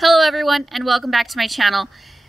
Hello everyone and welcome back to my channel.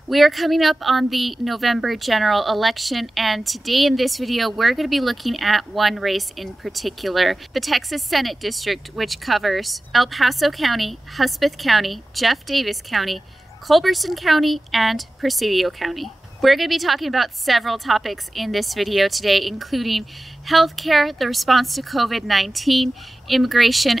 We are coming up on the November general election and today in this video we're going to be looking at one race in particular, the Texas Senate District which covers El Paso County, Hudspeth County, Jeff Davis County, Culberson County, and Presidio County. We're going to be talking about several topics in this video today, including healthcare, the response to COVID-19, immigration,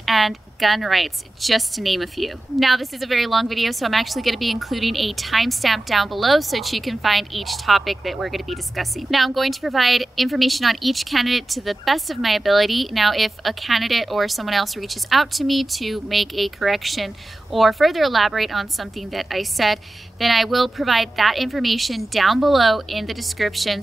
and gun rights, just to name a few. Now this is a very long video, so I'm actually going to be including a timestamp down below so that you can find each topic that we're going to be discussing. Now I'm going to provide information on each candidate to the best of my ability. Now if a candidate or someone else reaches out to me to make a correction or further elaborate on something that I said, then I will provide that information down below in the description,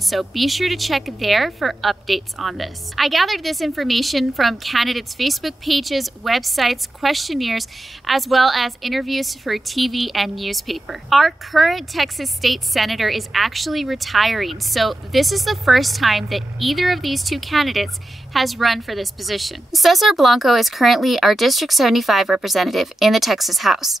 so be sure to check there for updates on this. I gathered this information from candidates' Facebook pages, websites, questionnaires, as well as interviews for TV and newspaper. Our current Texas state senator is actually retiring, so this is the first time that either of these two candidates has run for this position. Cesar Blanco is currently our District 75 representative in the Texas House.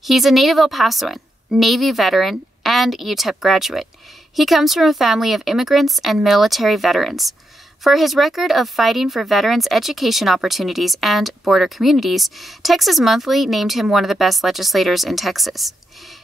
He's a native El Pasoan, Navy veteran, and UTEP graduate. He comes from a family of immigrants and military veterans. For his record of fighting for veterans' education opportunities and border communities, Texas Monthly named him one of the best legislators in Texas.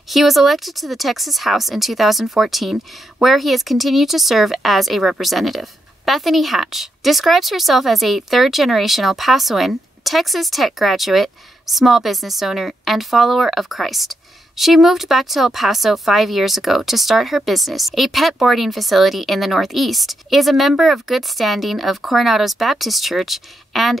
He was elected to the Texas House in 2014, where he has continued to serve as a representative. Bethany Hatch describes herself as a third generation El Pasoan, Texas Tech graduate, small business owner, and follower of Christ. She moved back to El Paso five years ago to start her business, a pet boarding facility in the Northeast, is a member of good standing of Coronados Baptist Church, and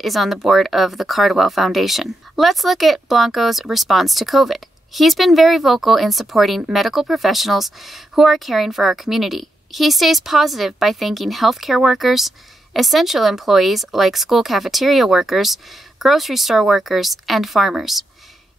is on the board of the Cardwell Foundation. Let's look at Blanco's response to COVID. He's been very vocal in supporting medical professionals who are caring for our community. He stays positive by thanking healthcare workers, essential employees like school cafeteria workers, grocery store workers, and farmers.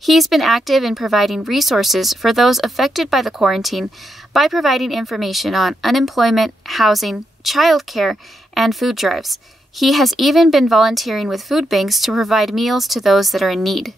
He's been active in providing resources for those affected by the quarantine by providing information on unemployment, housing, childcare, and food drives. He has even been volunteering with food banks to provide meals to those that are in need.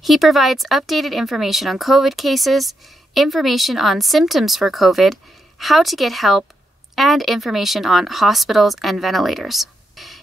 He provides updated information on COVID cases, information on symptoms for COVID, how to get help, and information on hospitals and ventilators.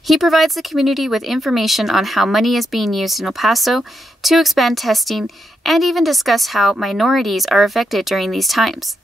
He provides the community with information on how money is being used in El Paso to expand testing and even discuss how minorities are affected during these times.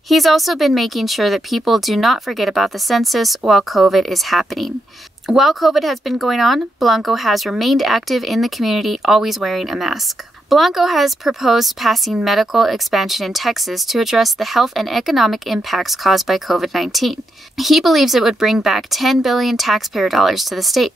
He's also been making sure that people do not forget about the census while COVID is happening. While COVID has been going on, Blanco has remained active in the community, always wearing a mask. Blanco has proposed passing Medicaid expansion in Texas to address the health and economic impacts caused by COVID 19. He believes it would bring back 10 billion taxpayer dollars to the state.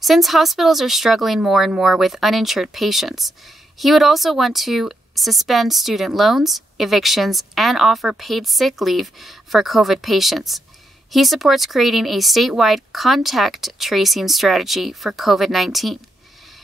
Since hospitals are struggling more and more with uninsured patients, he would also want to suspend student loans, evictions, and offer paid sick leave for COVID patients. He supports creating a statewide contact tracing strategy for COVID 19.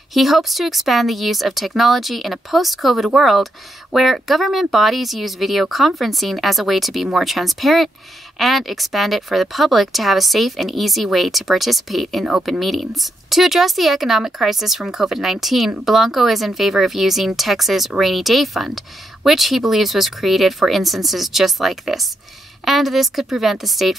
He hopes to expand the use of technology in a post COVID world where government bodies use video conferencing as a way to be more transparent and expand it for the public to have a safe and easy way to participate in open meetings. To address the economic crisis from COVID 19, Blanco is in favor of using Texas Rainy Day Fund, which he believes was created for instances just like this, and this could prevent the state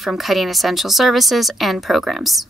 from cutting essential services and programs.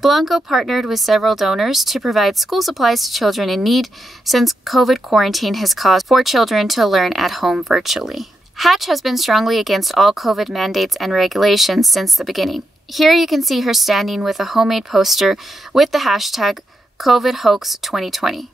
Blanco partnered with several donors to provide school supplies to children in need since COVID quarantine has caused for children to learn at home virtually. Hatch has been strongly against all COVID mandates and regulations since the beginning. Here you can see her standing with a homemade poster with the hashtag COVIDHoax2020.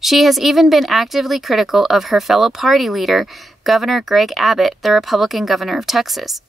She has even been actively critical of her fellow party leader, Governor Greg Abbott, the Republican governor of Texas.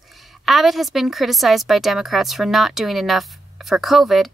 Abbott has been criticized by Democrats for not doing enough for COVID,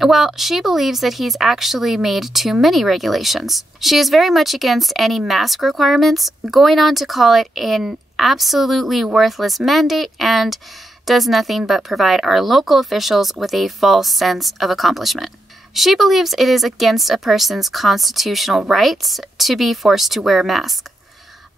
well, she believes that he's actually made too many regulations. She is very much against any mask requirements, going on to call it an absolutely worthless mandate and does nothing but provide our local officials with a false sense of accomplishment. She believes it is against a person's constitutional rights to be forced to wear a mask.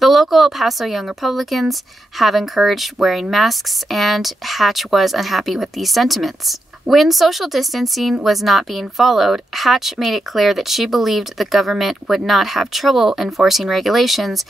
The local El Paso Young Republicans have encouraged wearing masks, and Hatch was unhappy with these sentiments. When social distancing was not being followed, Hatch made it clear that she believed the government would not have trouble enforcing regulations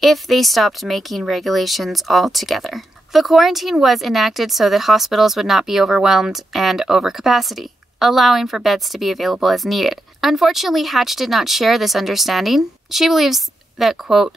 if they stopped making regulations altogether. The quarantine was enacted so that hospitals would not be overwhelmed and overcapacity, allowing for beds to be available as needed. Unfortunately, Hatch did not share this understanding. She believes that, quote,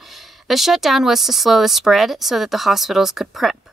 the shutdown was to slow the spread so that the hospitals could prep.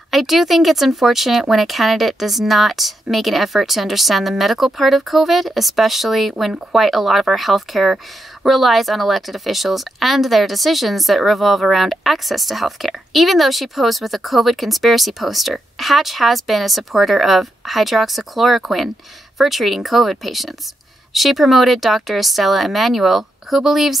I do think it's unfortunate when a candidate does not make an effort to understand the medical part of COVID, especially when quite a lot of our healthcare relies on elected officials and their decisions that revolve around access to healthcare. Even though she posed with a COVID conspiracy poster, Hatch has been a supporter of hydroxychloroquine for treating COVID patients. She promoted Dr. Stella Immanuel, who believes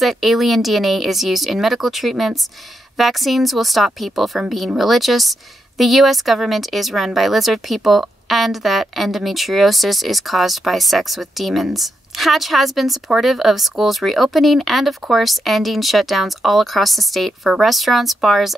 that alien DNA is used in medical treatments, vaccines will stop people from being religious, the US government is run by lizard people, and that endometriosis is caused by sex with demons. Hatch has been supportive of schools reopening and, of course, ending shutdowns all across the state for restaurants, bars,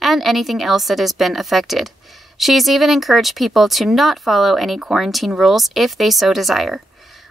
and anything else that has been affected. She's even encouraged people to not follow any quarantine rules if they so desire.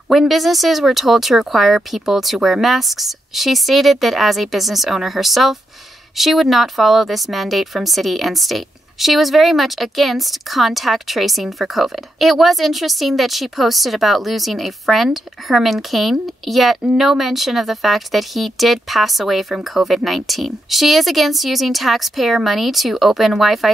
When businesses were told to require people to wear masks, she stated that as a business owner herself, she would not follow this mandate from city and state. She was very much against contact tracing for COVID. It was interesting that she posted about losing a friend, Herman Cain, yet no mention of the fact that he did pass away from COVID 19. She is against using taxpayer money to open Wi Fi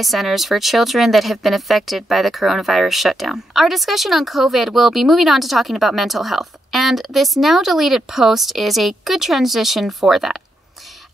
centers for children that have been affected by the coronavirus shutdown. Our discussion on COVID will be moving on to talking about mental health, and this now deleted post is a good transition for that.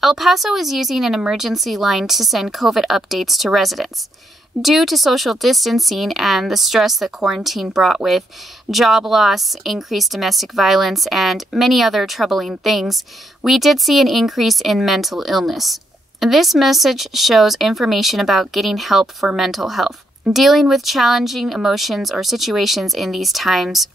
El Paso is using an emergency line to send COVID updates to residents. Due to social distancing and the stress that quarantine brought with job loss, increased domestic violence, and many other troubling things, we did see an increase in mental illness. This message shows information about getting help for mental health. Dealing with challenging emotions or situations in these times,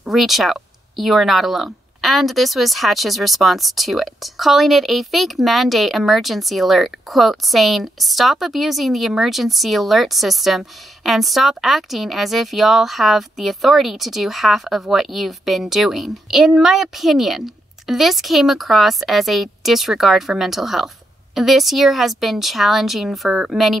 reach out. You are not alone and this was Hatch's response to it, calling it a fake mandate emergency alert, quote, saying, Stop abusing the emergency alert system and stop acting as if y'all have the authority to do half of what you've been doing. In my opinion, this came across as a disregard for mental health. This year has been challenging for many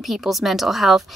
people's mental health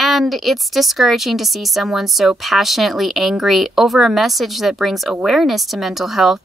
and it's discouraging to see someone so passionately angry over a message that brings awareness to mental health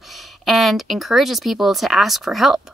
and encourages people to ask for help.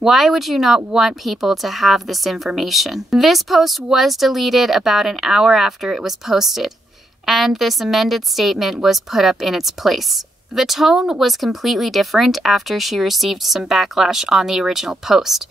Why would you not want people to have this information? This post was deleted about an hour after it was posted, and this amended statement was put up in its place. The tone was completely different after she received some backlash on the original post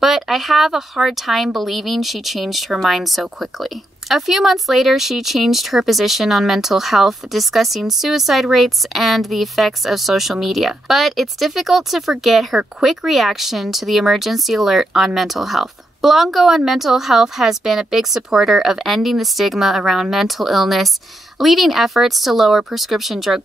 but I have a hard time believing she changed her mind so quickly. A few months later, she changed her position on mental health, discussing suicide rates and the effects of social media. But it's difficult to forget her quick reaction to the emergency alert on mental health. Blanco on mental health has been a big supporter of ending the stigma around mental illness, leading efforts to lower prescription drug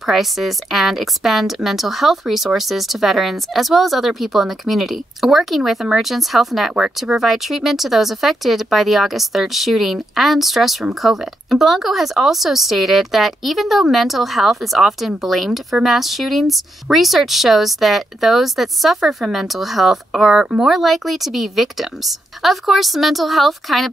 prices and expand mental health resources to veterans as well as other people in the community. Working with Emergence Health Network to provide treatment to those affected by the August 3rd shooting and stress from COVID. Blanco has also stated that even though mental health is often blamed for mass shootings, research shows that those that suffer from mental health are more likely to be victims. Of course, mental health kind of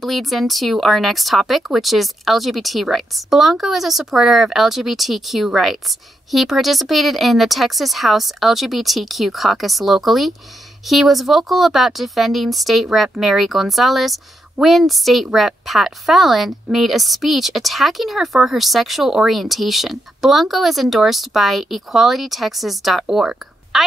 bleeds into our next topic, which is LGBT rights. Blanco is a supporter of LGBTQ rights. He participated in the Texas House LGBTQ caucus locally. He was vocal about defending State Rep Mary Gonzalez when State Rep Pat Fallon made a speech attacking her for her sexual orientation. Blanco is endorsed by equalitytexas.org. I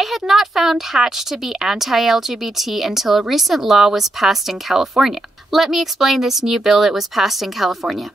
had not found Hatch to be anti LGBT until a recent law was passed in California. Let me explain this new bill that was passed in California.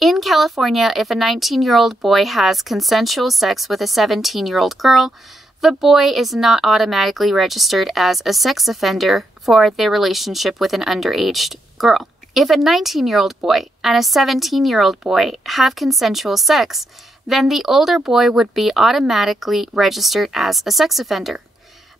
In California, if a 19 year old boy has consensual sex with a 17 year old girl, the boy is not automatically registered as a sex offender for their relationship with an underage girl. If a 19 year old boy and a 17 year old boy have consensual sex, then the older boy would be automatically registered as a sex offender.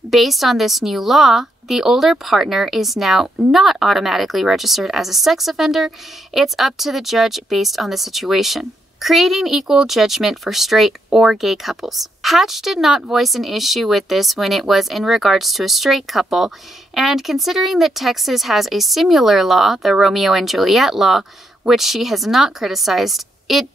Based on this new law, the older partner is now not automatically registered as a sex offender. It's up to the judge based on the situation. creating equal judgment for straight or gay couples. Hatch did not voice an issue with this when it was in regards to a straight couple, and considering that Texas has a similar law, the Romeo and Juliet law, which she has not criticized, it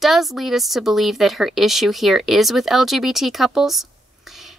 does lead us to believe that her issue here is with LGBT couples.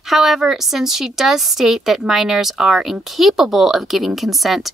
However, since she does state that minors are incapable of giving consent,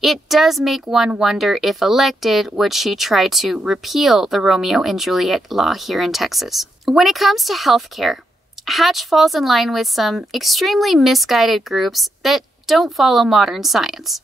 it does make one wonder if elected, would she try to repeal the Romeo and Juliet law here in Texas. When it comes to healthcare, Hatch falls in line with some extremely misguided groups that don't follow modern science,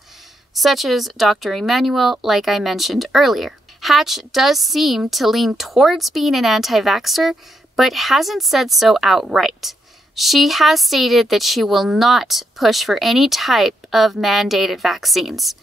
such as Dr. Immanuel, like I mentioned earlier. Hatch does seem to lean towards being an anti vaxxer, but hasn't said so outright. She has stated that she will not push for any type of mandated vaccines.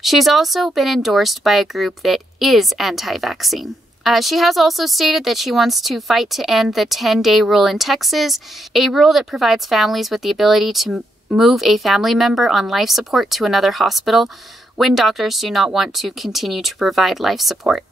She's also been endorsed by a group that is anti vaccine. Uh, she has also stated that she wants to fight to end the 10 day rule in Texas, a rule that provides families with the ability to move a family member on life support to another hospital when doctors do not want to continue to provide life support.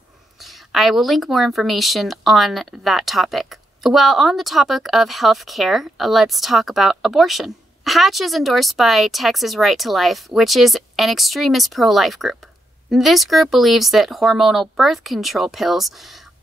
I will link more information on that topic. While on the topic of health care, let's talk about abortion. Hatch is endorsed by Texas Right to Life, which is an extremist pro life group. This group believes that hormonal birth control pills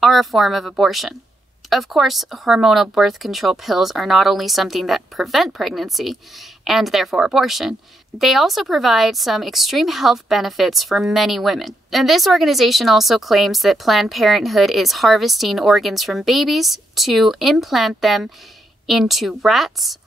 are a form of abortion. Of course, hormonal birth control pills are not only something that prevent pregnancy and therefore abortion, they also provide some extreme health benefits for many women. And this organization also claims that Planned Parenthood is harvesting organs from babies to implant them into rats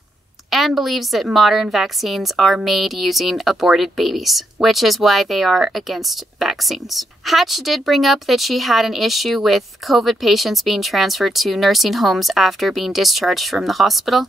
and believes that modern vaccines are made using aborted babies, which is why they are against vaccines. Hatch did bring up that she had an issue with COVID patients being transferred to nursing homes after being discharged from the hospital.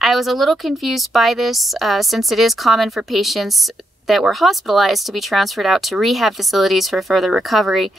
I was a little confused by this uh, since it is common for patients that were hospitalized to be transferred out to rehab facilities for further recovery.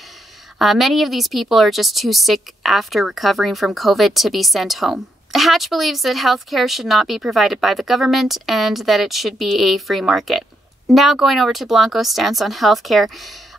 Uh, many of these people are just too sick after recovering from COVID to be sent home. Hatch believes that healthcare should not be provided by the government and that it should be a free market. Now, going over to Blanco's stance on healthcare,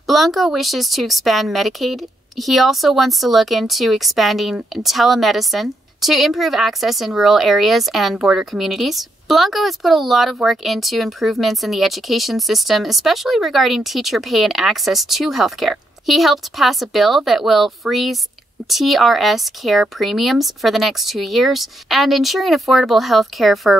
Blanco wishes to expand Medicaid. He also wants to look into expanding telemedicine to improve access in rural areas and border communities. Blanco has put a lot of work into improvements in the education system, especially regarding teacher pay and access to healthcare. He helped pass a bill that will freeze TRS care premiums for the next two years and ensuring affordable health care for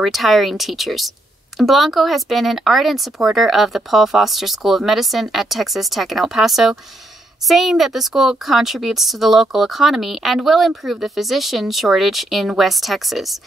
retiring teachers. Blanco has been an ardent supporter of the Paul Foster School of Medicine at Texas Tech in El Paso, saying that the school contributes to the local economy and will improve the physician shortage in West Texas,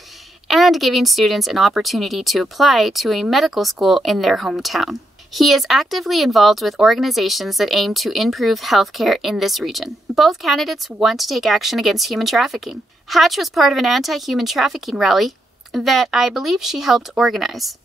and giving students an opportunity to apply to a medical school in their hometown. He is actively involved with organizations that aim to improve healthcare in this region. Both candidates want to take action against human trafficking. Hatch was part of an anti human trafficking rally that I believe she helped organize.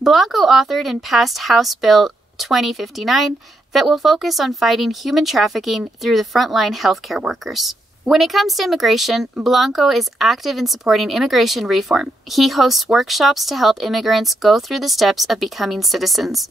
Blanco authored and passed House Bill 2059 that will focus on fighting human trafficking through the frontline healthcare workers. When it comes to immigration, Blanco is active in supporting immigration reform. He hosts workshops to help immigrants go through the steps of becoming citizens.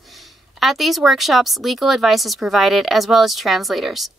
At these workshops, legal advice is provided as well as translators.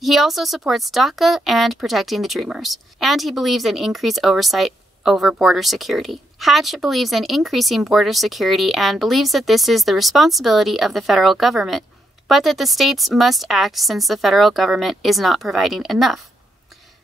He also supports DACA and protecting the Dreamers, and he believes in increased oversight over border security. Hatch believes in increasing border security and believes that this is the responsibility of the federal government, but that the states must act since the federal government is not providing enough.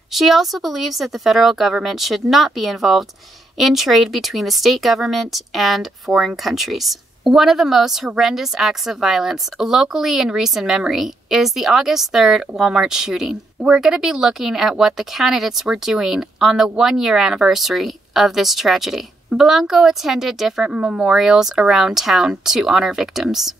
She also believes that the federal government should not be involved in trade between the state government and foreign countries. One of the most horrendous acts of violence locally in recent memory is the August 3rd Walmart shooting. We're going to be looking at what the candidates were doing on the one year anniversary of this tragedy. Blanco attended different memorials around town to honor victims.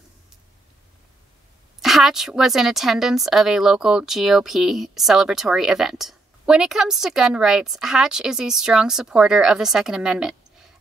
Hatch was in attendance of a local GOP celebratory event. When it comes to gun rights, Hatch is a strong supporter of the Second Amendment.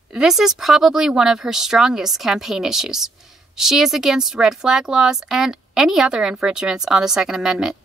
This is probably one of her strongest campaign issues. She is against red flag laws and any other infringements on the Second Amendment.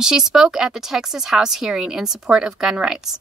She spoke at the Texas House hearing in support of gun rights,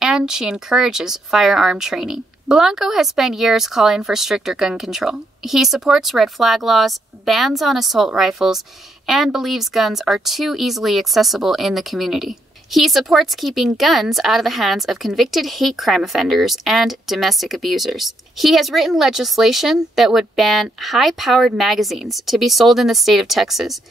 and she encourages firearm training. Blanco has spent years calling for stricter gun control. He supports red flag laws, bans on assault rifles, and believes guns are too easily accessible in the community. He supports keeping guns out of the hands of convicted hate crime offenders and domestic abusers. He has written legislation that would ban high powered magazines to be sold in the state of Texas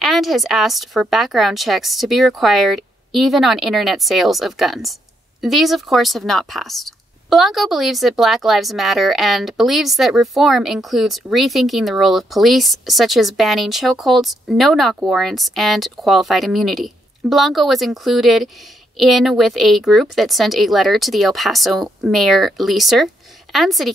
and has asked for background checks to be required even on internet sales of guns. These, of course, have not passed. Blanco believes that Black Lives Matter and believes that reform includes rethinking the role of police, such as banning chokeholds, no knock warrants, and qualified immunity. Blanco was included in with a group that sent a letter to the El Paso Mayor Leeser and City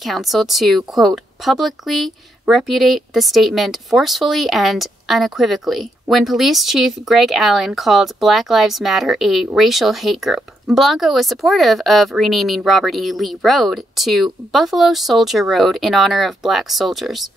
Council to, quote, publicly repudiate the statement forcefully and unequivocally when Police Chief Greg Allen called Black Lives Matter a racial hate group. Blanco was supportive of renaming Robert E. Lee Road to Buffalo Soldier Road in honor of black soldiers.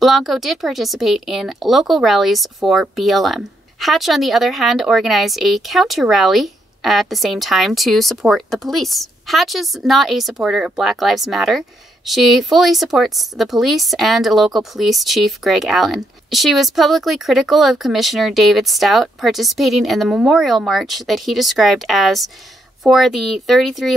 Blanco did participate in local rallies for BLM. Hatch, on the other hand, organized a counter rally at the same time to support the police. Hatch is not a supporter of Black Lives Matter. She fully supports the police and local police chief Greg Allen. She was publicly critical of Commissioner David Stout participating in the memorial march that he described as for the 33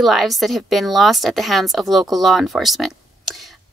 lives that have been lost at the hands of local law enforcement.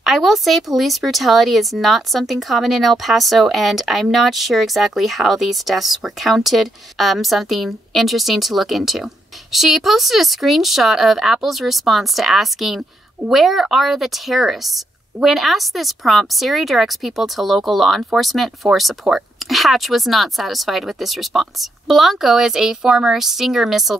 I will say police brutality is not something common in El Paso, and I'm not sure exactly how these deaths were counted. Um, something interesting to look into. She posted a screenshot of Apple's response to asking, Where are the terrorists? When asked this prompt, Siri directs people to local law enforcement for support. Hatch was not satisfied with this response. Blanco is a former Stinger missile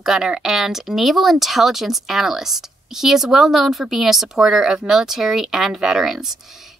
gunner and naval intelligence analyst. He is well known for being a supporter of military and veterans.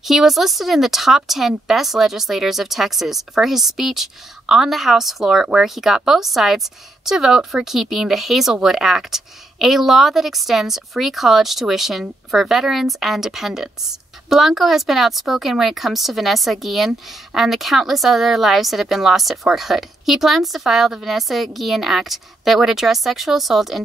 He was listed in the top 10 best legislators of Texas for his speech on the House floor, where he got both sides to vote for keeping the Hazlewood Act, a law that extends free college tuition for veterans and dependents. Blanco has been outspoken when it comes to Vanessa Guillen and the countless other lives that have been lost at Fort Hood. He plans to file the Vanessa Guillen Act that would address sexual assault in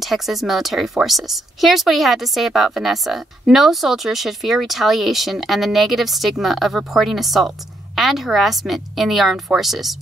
Texas military forces. Here's what he had to say about Vanessa No soldier should fear retaliation and the negative stigma of reporting assault and harassment in the armed forces,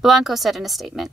Blanco said in a statement.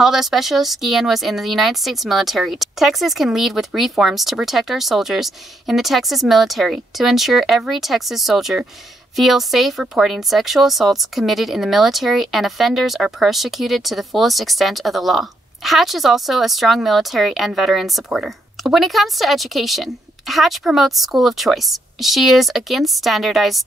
Although Specialist Guillen was in the United States military, Texas can lead with reforms to protect our soldiers in the Texas military to ensure every Texas soldier feels safe reporting sexual assaults committed in the military and offenders are prosecuted to the fullest extent of the law. Hatch is also a strong military and veteran supporter. When it comes to education, Hatch promotes school of choice. She is against standardized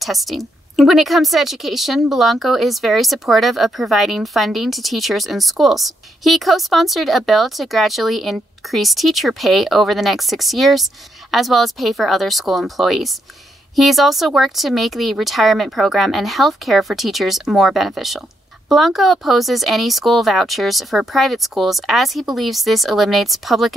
testing. When it comes to education, Blanco is very supportive of providing funding to teachers in schools. He co sponsored a bill to gradually increase teacher pay over the next six years, as well as pay for other school employees. He has also worked to make the retirement program and health care for teachers more beneficial. Blanco opposes any school vouchers for private schools as he believes this eliminates public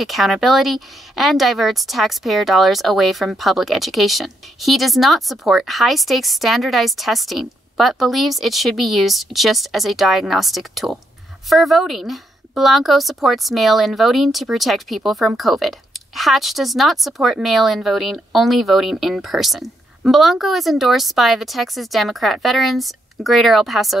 accountability and diverts taxpayer dollars away from public education. He does not support high stakes standardized testing, but believes it should be used just as a diagnostic tool. For voting, Blanco supports mail in voting to protect people from COVID. Hatch does not support mail in voting, only voting in person. Blanco is endorsed by the Texas Democrat Veterans, Greater El Paso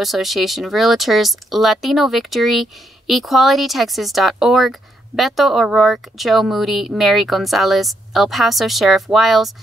Association of Realtors, Latino Victory, EqualityTexas.org, Beto O'Rourke, Joe Moody, Mary Gonzalez, El Paso Sheriff Wiles,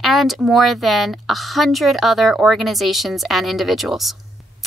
and more than a hundred other organizations and individuals.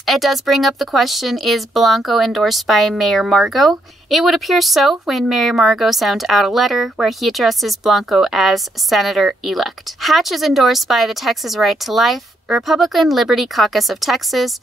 It does bring up the question is Blanco endorsed by Mayor Margo? It would appear so when Mayor Margo sent out a letter where he addresses Blanco as Senator elect. Hatch is endorsed by the Texas Right to Life, Republican Liberty Caucus of Texas,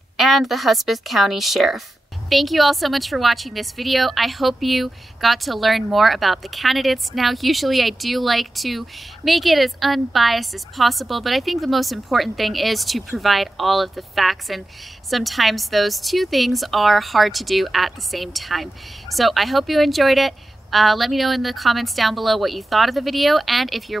and the Hudspeth County Sheriff. Thank you all so much for watching this video. I hope you got to learn more about the candidates. Now, usually I do like to make it as unbiased as possible, but I think the most important thing is to provide all of the facts, and sometimes those two things are hard to do at the same time. So I hope you enjoyed it. Uh, let me know in the comments down below what you thought of the video, and if you're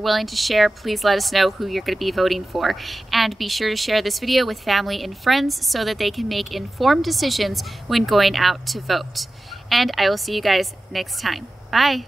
willing to share, please let us know who you're going to be voting for. And be sure to share this video with family and friends so that they can make informed decisions when going out to vote. And I will see you guys next time. Bye!